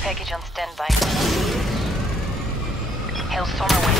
package on standby. Hellstorm away.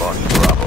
Lost Bravo.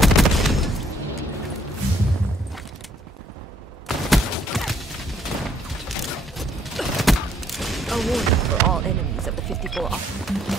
A warning for all enemies of the 54 officer.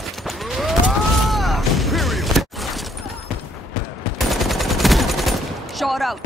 Shot out.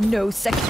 No second.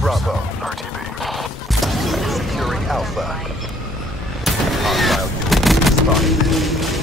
Bravo. RTB. だ